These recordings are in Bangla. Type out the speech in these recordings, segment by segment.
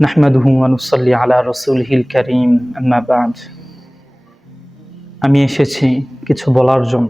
নাহমাদুহু আনুসল্লি আলা রসুল হিল করিম আমি এসেছি কিছু বলার জন্য।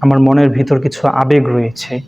আমার মনের ভিতর কিছু আবেগ রয়েছে।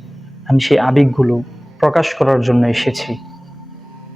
আমি সেই আবেগগুলো প্রকাশ করার জন্য এসেছি।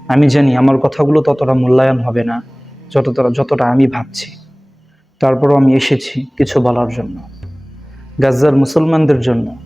আমি জানি আমার কথাগুলো ততটা মূল্যায়ন হবে না, যতটা যতটা আমি ভাবছি। তারপরও আমি এসেছি কিছু বলার জন্য। গাজ্জার মুসলমানদের জন্য,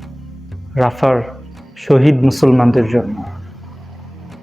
রাফার শহীদ মুসলমানদের জন্য।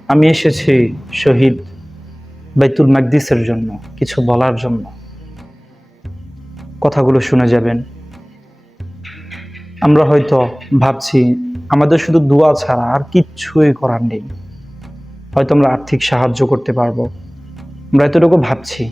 আমি এসেছি শহীদ বাইতুল মাকদিসের জন্য, কিছু বলার জন্য। কথাগুলো শুনে যাবেন। আমরা হয়তো ভাবছি, আমাদের শুধু দোয়া ছাড়া আর কিচ্ছুই করার নেই। হয়তো আমরা আর্থিক সাহায্য করতে পারব। আমরা এতটুকু ভাবছি।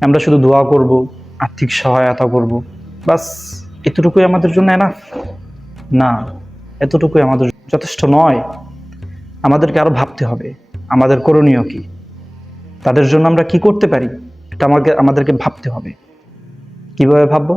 আমরা শুধু দোয়া করব, আর্থিক সহায়তা করব। বাস, এতটুকুই আমাদের জন্য এনাফ না, এতটুকুই আমাদের যথেষ্ট নয়। আমাদেরকে আরও ভাবতে হবে, আমাদের করণীয় কি? তাদের জন্য আমরা কি করতে পারি? এটা আমাকে, আমাদেরকে ভাবতে হবে। কীভাবে ভাববো?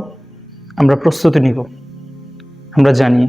আমরা প্রস্তুতি নিব। আমরা জানি,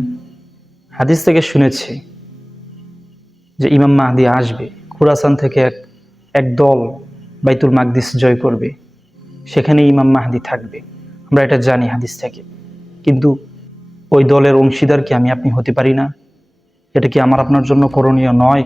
হাদিস থেকে শুনেছি যে ইমাম মাহদি আসবে, খুরাসান থেকে এক এক দল বাইতুল মাকদিস জয় করবে সেখানে ইমাম মাহদি থাকবে। আমরা এটা জানি হাদিস থেকে। কিন্তু ওই দলের অংশীদার কি আমি? আপনি হতে পারি না? এটা কি আমার আপনার জন্য করণীয় নয়?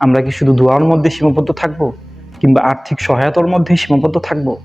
আমরা কি শুধু দোয়ার মধ্যে সীমাবদ্ধ থাকব? কিংবা আর্থিক সহায়তার মধ্যে সীমাবদ্ধ থাকব?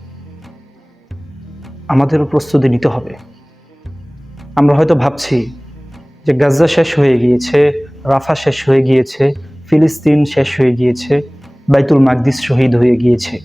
আমাদেরও প্রস্তুতি নিতে হবে। আমরা হয়তো ভাবছি যে গাজা শেষ হয়ে গিয়েছে, রাফা শেষ হয়ে গিয়েছে, ফিলিস্তিন শেষ হয়ে গিয়েছে, বাইতুল মাকদিস শহীদ হয়ে গিয়েছে।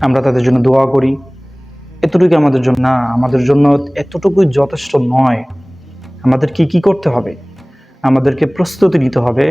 আমরা তাদের জন্য দোয়া করি। এতটুকু আমাদের জন্য না, আমাদের জন্য এতটুকুই যথেষ্ট নয়। আমাদের কি কি করতে হবে? আমাদেরকে প্রস্তুতি নিতে হবে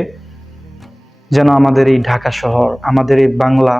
যেন আমাদের এই ঢাকা শহর, আমাদের এই বাংলা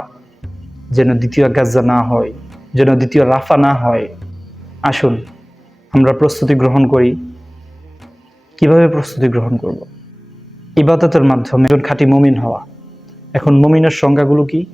যেন দ্বিতীয় গাজা না হয়, যেন দ্বিতীয় রাফা না হয়। আসুন, আমরা প্রস্তুতি গ্রহণ করি। কীভাবে প্রস্তুতি গ্রহণ করব? ইবাদতের মাধ্যমে একজন খাঁটি মমিন হওয়া। এখন মমিনের সংজ্ঞাগুলো কি?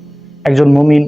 একজন মমিন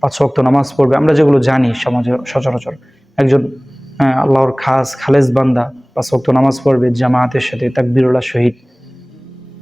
পাঁচ ওয়াক্ত নামাজ পড়বে, আমরা যেগুলো জানি সমাজে সচরাচর, একজন আল্লাহর খাস খালেজ বান্দা বা শক্ত নামাজ পড়বে, জামায়াতের সাথে তাকবিরুল্লাহ শহীদ।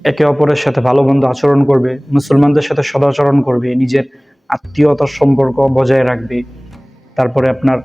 একে অপরের সাথে ভালো মন্দ আচরণ করবে, মুসলমানদের সাথে সদাচরণ করবে, নিজের আত্মীয়তার সম্পর্ক বজায় রাখবে। তারপরে আপনার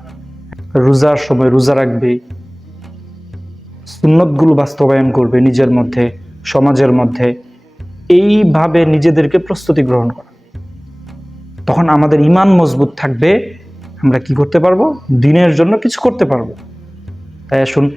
রোজার সময় রোজা রাখবে। সুন্নতগুলো বাস্তবায়ন করবে নিজের মধ্যে, সমাজের মধ্যে। এইভাবে নিজেদেরকে প্রস্তুতি গ্রহণ করা। তখন আমাদের ইমান মজবুত থাকবে আমরা কি করতে পারব? দিনের জন্য কিছু করতে পারব। তাই আসুন,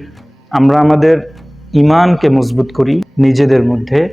আমরা আমাদের ইমানকে মজবুত করি, নিজেদের মধ্যে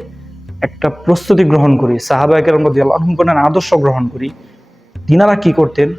একটা প্রস্তুতি গ্রহণ করি। সাহাবাহিকের মধ্যে আল্লাহনের আদর্শ গ্রহণ করি। তিনারা কি করতেন?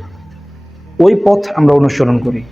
ওই পথ আমরা অনুসরণ করি।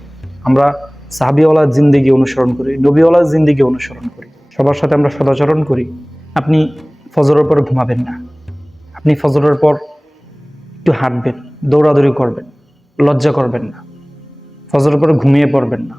আমরা সাহাবিওয়ালা জিন্দিগি অনুসরণ করি, নবীওয়ালা জিন্দিগি অনুসরণ করি। সবার সাথে আমরা সদাচরণ করি। আপনি ফজরের পর ঘুমাবেন না। আপনি ফজরের পর একটু হাঁটবেন, দৌড়াদৌড়ি করবেন। লজ্জা করবেন না। ফজরের পরে ঘুমিয়ে পড়বেন না।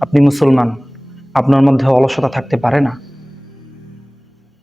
আপনি মুসলমান, আপনার মধ্যে অলসতা থাকতে পারে না।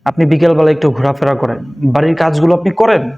আপনি বিকেলবেলা একটু ঘোরাফেরা করেন। বাড়ির কাজগুলো আপনি করেন।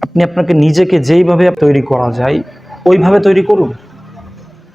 আপনি আপনাকে নিজেকে যেইভাবে তৈরি করা যায়, ওইভাবে তৈরি করুন।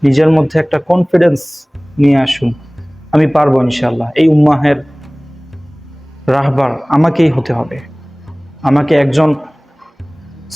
নিজের মধ্যে একটা কনফিডেন্স নিয়ে আসুন। আমি পারব ইনশাল্লাহ এই উম্মাহের রাহবার আমাকেই হতে হবে। আমাকে একজন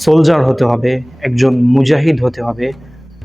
সোলজার হতে হবে, একজন মুজাহিদ হতে হবে।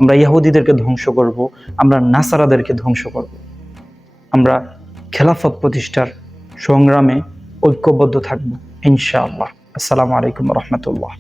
আমরা ইয়াহুদিদেরকে ধ্বংস করব, আমরা নাসারাদেরকে ধ্বংস করব। আমরা খেলাফত প্রতিষ্ঠার সংগ্রামে ঐক্যবদ্ধ থাকব, ইনশাআল্লাহ। আসসালামু আলাইকুম রহমতুল্লাহ।